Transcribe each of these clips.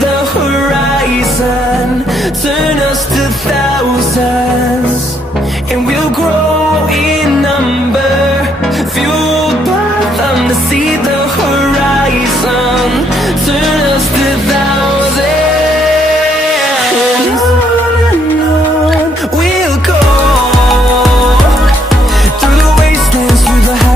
the horizon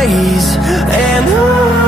days. And I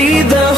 see the